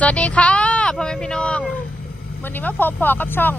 สวัสดีค่ะพ่อแม่พี่น้องวันนี้มาพบพอกับช่อง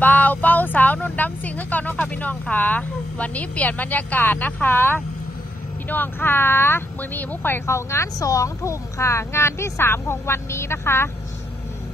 เบาเป้าสาวนุ่นดำสิงคือเก่าเนาะค่ะพี่น้องค่ะ วันนี้เปลี่ยนบรรยากาศนะคะ พี่น้องค่ะมือนี้มุกไข่เขางานสองทุ่มค่ะ งานที่สามของวันนี้นะคะ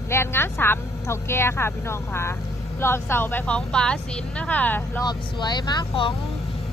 แดนงานสามเท่าแก่ค่ะ พี่น้องค่ะรอบเสาไปของบาสินนะคะรอบสวยมากของ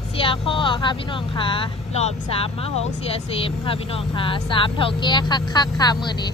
เสียข้อค่ะพี่น้องค่ะรอบสามมาของเสียเซมค่ะพี่น้องค่ะสามเท่าแก่คักๆค่ะมือนี้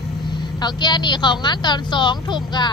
เท่าแก่นี่ของงานตอนสองทุ่มค่ะ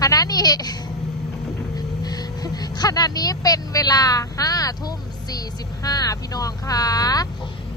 ขณะนี้ขณะนี้เป็นเวลาห้าทุ่มสี่สิบห้าพี่น้องค่ะ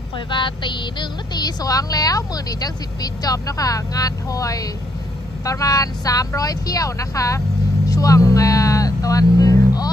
คอยว่าตีหนึ่งหรือตีสองแล้ว มือนี่จังสิบปิดจอบนะคะ งานทอยประมาณสามร้อยเที่ยวนะคะ ช่วงตอนโอ้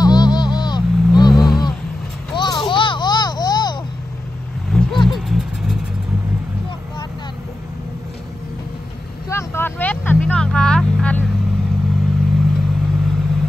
ช่วงตอนเว้นนั่นพี่น้องคะอัน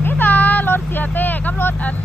นี่ตารถเสียเต้กับรถอัน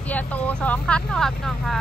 เสียโตสองคันเนาะค่ะพี่น้องคะ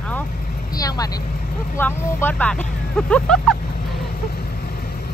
เอาพี่ยังบัดนี่หวงงูเบิดบัด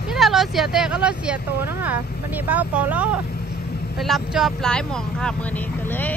นี่ตารถเสียเต้ก็รถเสียโตเนาะค่ะวันนี้เบ้าเปอแล้วไปรับจอบหลายหม่องค่ะมือนี้ก็เลย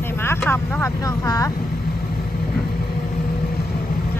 ในม้าคำเนาะค่ะพี่น้องคะ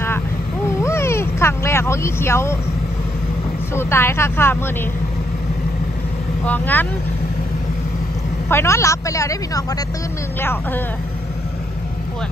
อะอุ้ยครั้งแรกของอีเขียว สู่ตายค่ะค่ะมือนี้ออกงั้นคอยนอนหลับไปแล้วได้พี่น้องพอได้ตื่นหนึ่งแล้ว เออปวด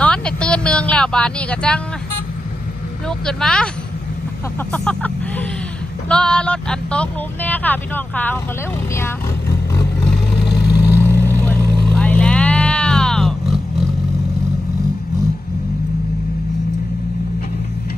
นอนได้ตื่นหนึ่งแล้วบานนี้ก็จังลูกขึ้นมารอรถอันโต๊ะลุ้มเนี่ยค่ะ พี่น้องค่ะเขาเลยหูเมียปวดไปแล้ว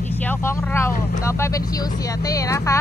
สีเขียวของเรา ต่อไปเป็นคิวเสียเต้นะคะ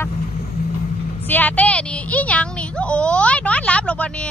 เสียเต้นี่อีหยังนี่ก็โอ้ยนอนหลับหรอบ่นี่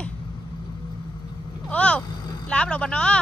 โอ้หลับหรอบ่เนาะ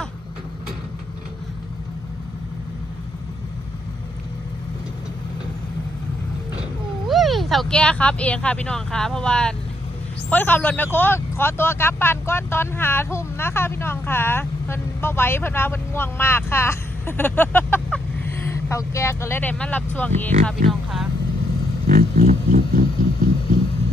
อุ้ยเถ่าแก่ครับเองค่ะพี่น้องค่ะเพราะว่าคนขับรถแมคโครขอตัวกลับบ้านก่อนตอนหาทุ่มนะคะ พี่น้องค่ะเพิ่นบ่ไหวเพิ่นว่าเพิ่นง่วงมากค่ะ ก็เลยได้มารับช่วงเองค่ะพี่น้องค่ะ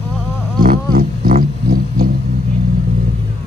โอ้โอ้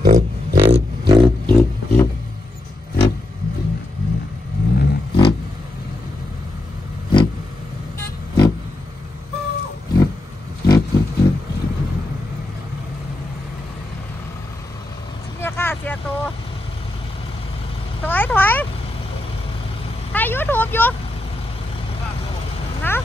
โอ้โอ้เนี่ยค่ะเสียตัว không vô? Hả?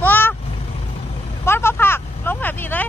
Bo bo có phạt đúng là gì đấy.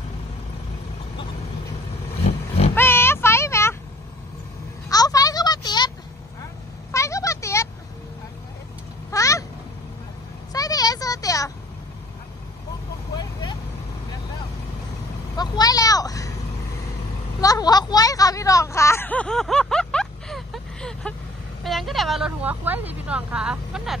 เป็นยังก็ได้มารถหัวคุ้ยสิพี่น้องค่ะ มันนั่น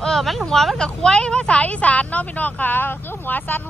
เออ มันหัวมันกับคุ้ยภาษาอีสานเนาะพี่น้องค่ะ คือหัวสั้น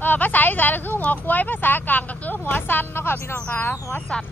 เออภาษาอีสานก็คือหัวคุ้ยภาษากลางก็คือหัวสั้นเนาะค่ะพี่น้องค่ะ หัวสั้น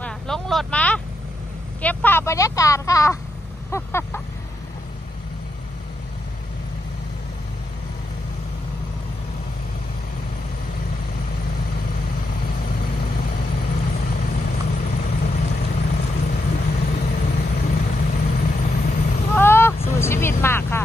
มาลงรถมา เก็บภาพบรรยากาศค่ะ โอ้สู่ชีวิต มากค่ะ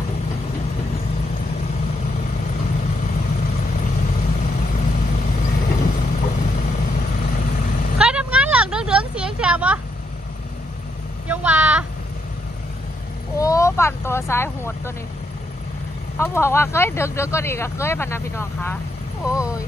เคยทำงานหลังเดืองๆเสียงแฉบะยังว่า โอ้ปั่นตัวซ้ายโหดตัวนี้ เขาบอกว่าเคยเดืองๆก็ดีก็เคยพันนะพี่น้องค่ะ โอ้ย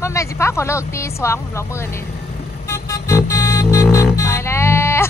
มันแม่จิพาขอเลิกตีสองหรอมือนี่ไปแล้ว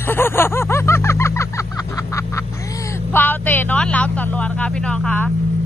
ฟาวเตนอนหลับตลอดค่ะพี่น้องค่ะ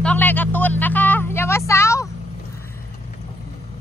ต้องแล่นกระตุ้นนะคะ อย่ามาเศร้า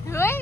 เฮ้ย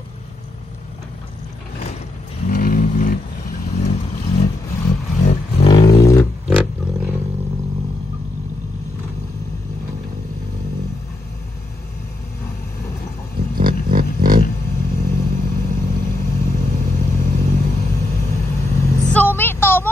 ซูมิโตโม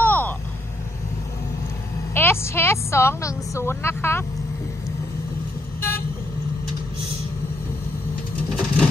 S สองห นะคะ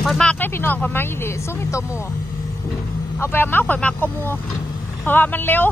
ข่อยมากได้พี่น้องข่อยมากอีหลีสู้มีตัวหมูเอาไปเอามาข่อยมากก็มูเพราะว่ามันเร็ว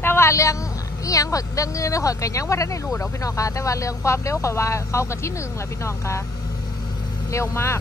แต่ว่าเรื่องอีหยังข่อยเรื่องเงินข่อยก็ยังว่าท่านได้รู้ดอกพี่น้องค่ะแต่ว่าเรื่องความเร็วข่อยว่าเขากับที่หนึ่งแหละพี่น้องค่ะเร็วมาก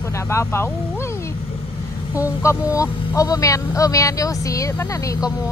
คุณอาบ้าเป๋าอุ้ยหุงกมูโอเปอร์แมนเออแมนเดียวสีมันอันนี้กมู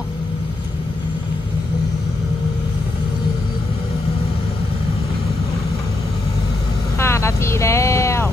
ห้านาทีแล้ว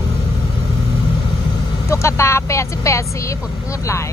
ตุ๊ กตาแปดสิบแปดสีผลเงือดหลาย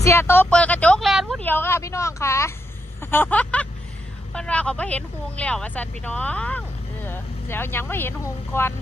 เสียโตเปิดกระจกแลนผู้เดียวค่ะพี่น้องค่ะเพิ่นว่าเขาไม่เห็นหุงแล้วว่าสันพี่น้อง เออเสียวยังไม่เห็นหุงก่อน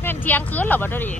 แม่นเที่ยงคืนหรอบัดนี้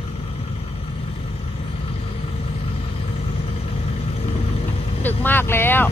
ดึกมากแล้ว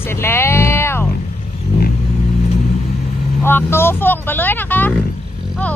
เสร็จแล้ว ออกโตฟงไปเลยนะคะ โอ้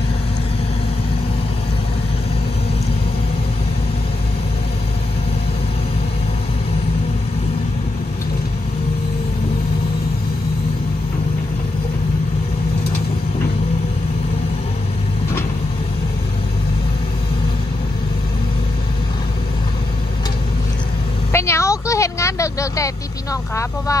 คือเห็นงานเดิกๆแต่ตีพี่น้องคะเพราะว่า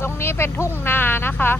ตรงนี้เป็นทุ่งนานะคะ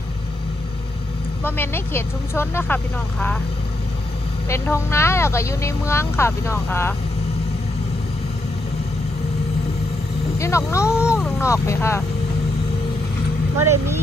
บ่แม่นในเขตชุมชนนะคะพี่น้องคะเป็นทุ่งนาแล้วก็อยู่ในเมืองค่ะพี่น้องคะอยู่นอกนอกนอกนอกเลยค่ะไม่ได้มี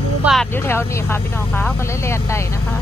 หมู่บ้านอยู่แถวนี้ค่ะพี่น้องคะเขาก็เลยแลนได้นะคะ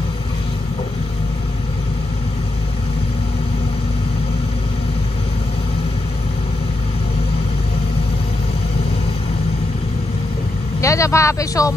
เดี๋ยวจะพาไปชม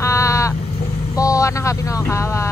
อ่าบอนะคะพี่น้องคะว่า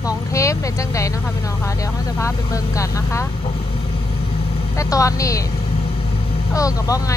หมองเทปเป็นจังไดนะคะพี่น้องคะเดี๋ยวเขาจะพาไปเบิ่งกันนะคะ แต่ตอนนี้ เออกับว่าไง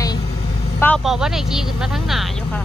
เป้าเป่าว่าในขี้ขึ้นมาทั้งหนาอยู่ค่ะ